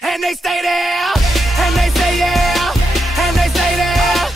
they stay there, and they say yeah, and they stay there.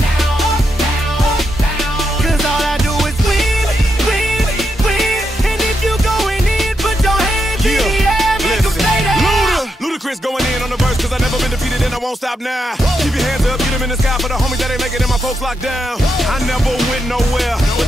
Cause all I do is win, win, win. And if you going in, put your hands in the air, make 'em stay there. Luda, Ludacris going in on the verse, cause I never been defeated and I won't stop now. Keep your hands up, get them in the sky for the homies that ain't making it, and my folks locked down. I never went nowhere, but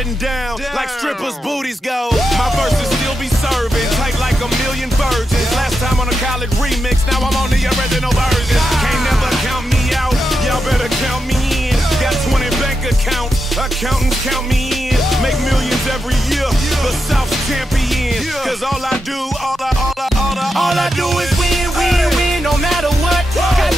and down, like strippers' booties go. My verses still be serving, tight like a million virgins. Last time on a college remix, now I'm on the original version. Ah. Can't never count me out, y'all better count me in. Got 20 bank accounts, accountants count me in. Make millions every year, the South's champion. Cause all I do, all I, all I, all I, All I do is win, win, win, no matter what. Got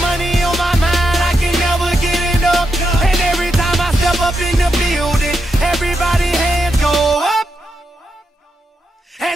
money on my mind, I can never get enough. And every time I step up in the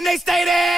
they stay there,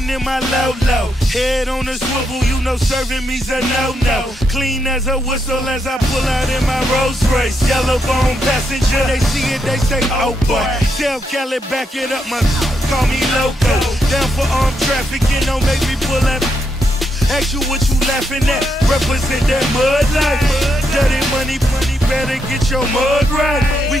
in my low low, head on the swivel, you know serving me's a no no. Clean as a whistle as I pull out in my Rolls Royce. Yellow bone passenger, they see it, they say, oh boy. Tell Kelly back it up, my call me loco. Down for armed trafficking, oh, don't make me pull that. Ask you what you laughing at. Represent that mud life. Dirty money, money, better get your mud right. We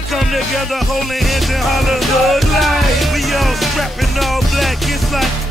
come together holding hands and holler hood life. We all strapping all black, it's like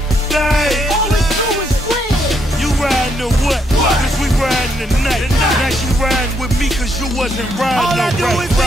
wasn't riding All I do right is win, route. win,